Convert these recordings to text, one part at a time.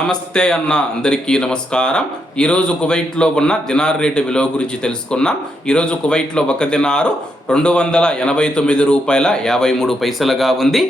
నమస్తే అన్న అందరికీ నమస్కారం. ఈరోజు కువైట్లో ఉన్న దినార్ రేటు విలువ గురించి తెలుసుకున్నాం. ఈరోజు కువైట్లో ఒక దినారు రెండు వందల ఎనభై తొమ్మిది రూపాయల యాభై మూడు పైసలుగా ఉంది.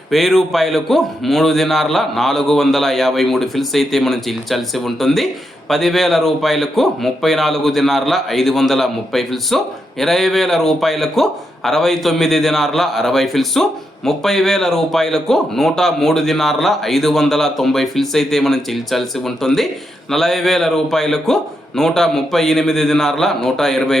వెయ్యి రూపాయలకు మూడు దినార్ల నాలుగు వందల యాభై మూడు ఫిల్స్ అయితే మనం చెల్లించాల్సి ఉంటుంది. పదివేల రూపాయలకు ముప్పై నాలుగు దినార్ల ఐదు వందల ముప్పై ఫిల్స్ ఇరవై వేల రూపాయలకు అరవై తొమ్మిది దినార్ల అరవై ఫిల్స్ ముప్పై వేల రూపాయలకు నూట మూడు దినార్ల ఐదు వందల తొంభై ఫిల్స్ అయితే మనం చెల్లించాల్సి ఉంటుంది. నలభై వేల రూపాయలకు నూట ముప్పై ఎనిమిది దినార్ల నూట ఇరవై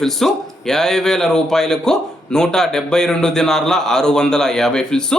ఫిల్స్ యాభై వేల రూపాయలకు నూట డెబ్బై రెండు దినార్ల ఆరు వందల యాభై ఫిల్స్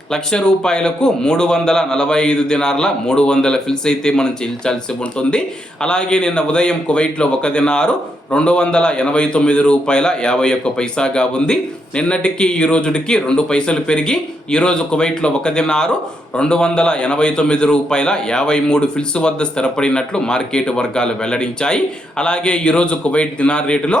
లక్ష రూపాయలకు మూడు వందల నలభై ఐదు దినార్ల మూడు వందల ఫిల్స్ అయితే మనం చెల్లించాల్సి ఉంటుంది. అలాగే నిన్న ఉదయం కువైట్లో ఒక దినారు రెండు వందల ఎనభై తొమ్మిది రూపాయల యాభై ఒక్క పైసాగా ఉంది. నిన్నటికి ఈ రోజుకి రెండు పైసలు పెరిగి ఈరోజు కువైట్లో ఒక దినారు రెండు వందల ఎనభై తొమ్మిది రూపాయల యాభై మూడు ఫిల్స్ వద్ద స్థిరపడినట్లు మార్కెట్ వర్గాలు వెల్లడించాయి. అలాగే ఈరోజు కువైట్ దినార్ రేటులో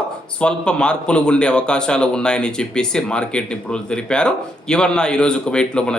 స్వల్ప మార్పులు ఉండే అవకాశాలు ఉన్నాయని చెప్పేసి మార్కెట్ నిపుణులు తెలిపారు. ఇవన్న ఈరోజు కువైట్లో మన